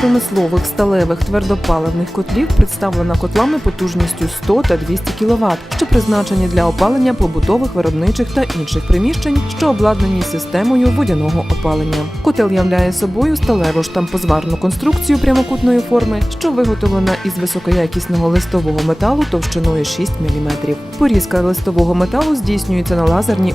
промислових сталевих твердопаливних котлів представлена котлами потужністю 100 та 200 кВт, що призначені для опалення побутових, виробничих та інших приміщень, що обладнані системою водяного опалення. Котел являє собою сталеву штампозварну конструкцію прямокутної форми, що виготовлена із високоякісного листового металу товщиною 6 мм. Порізка листового металу здійснюється на лазерній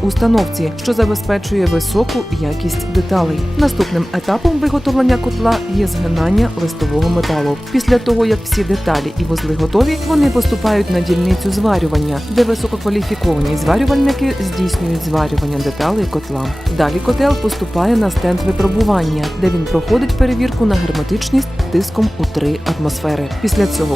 установці, що забезпечує високу якість деталей. Наступним етапом виготовлення котла є згинання листового металу. Після того, як всі деталі і вузли готові, вони поступають на дільницю зварювання, де висококваліфіковані зварювальники здійснюють зварювання деталей котла. Далі котел поступає на стенд випробування, де він проходить перевірку на герметичність тиском у 3 атмосфери. Після цього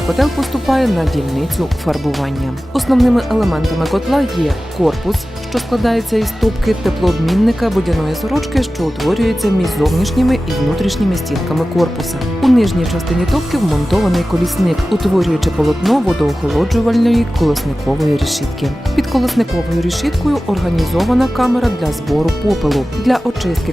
котел поступає на дільницю фарбування. Основними елементами котла є корпус, що складається із топки теплообмінника водяної сорочки, що утворюється між зовнішніми і внутрішніми стінками корпуса. У нижній частині топки вмонтований колісник, утворюючи полотно водоохолоджувальної колосникової решітки. Під колосниковою решіткою організована камера для збору попелу. Для очистки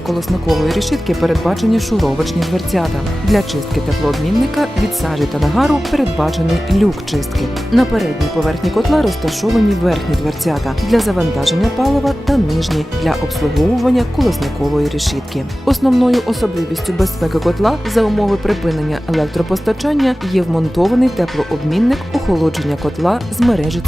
колосникової решітки передбачені шуровочні дверцята. Для чистки теплообмінника від сажі та нагару передбачений люк чистки. На передній поверхні котла розташовані верхні дверцята для завантаження палива та нижні для обслуговування колосникової решітки. Основною особливістю безпеки котла за умови припинення електропостачання є вмонтований теплообмінник охолодження котла з мережі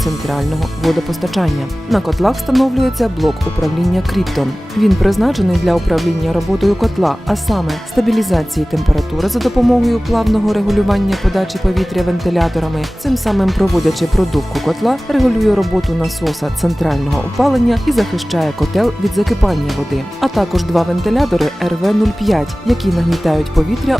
центрального водопостачання. На котлах встановлюється блок управління Кріптон. Він призначений для управління роботою котла, а саме стабілізації температури за допомогою плавного регулювання подачі повітря вентиляторами, цим самим проводячи продувку котла, регулює роботу насоса центрального опалення і захищає котел від закипання води, а також два вентилятори РВ-05, які нагнітають повітря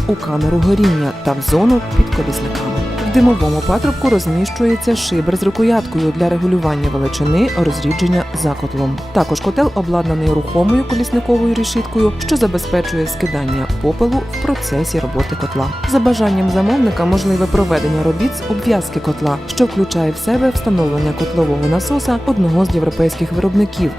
у камеру горіння та в зону під колісниками. Димовому патрубку розміщується шибер з рукояткою для регулювання величини розрідження за котлом. Також котел обладнаний рухомою колісниковою решіткою, що забезпечує скидання попелу в процесі роботи котла. За бажанням замовника можливе проведення робіт з обв'язки котла, що включає в себе встановлення котлового насоса одного з європейських виробників,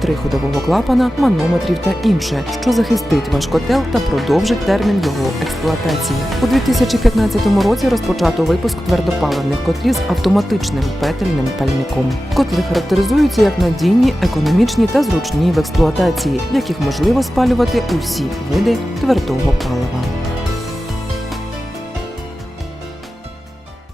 триходового клапана, манометрів та інше, що захистить ваш котел та продовжить термін його експлуатації. У 2015 році розпочато випуск твердопаливних котлів з автоматичним петельним пальником. Котли характеризуються як надійні, економічні та зручні в експлуатації, в яких можливо спалювати усі види твердого палива.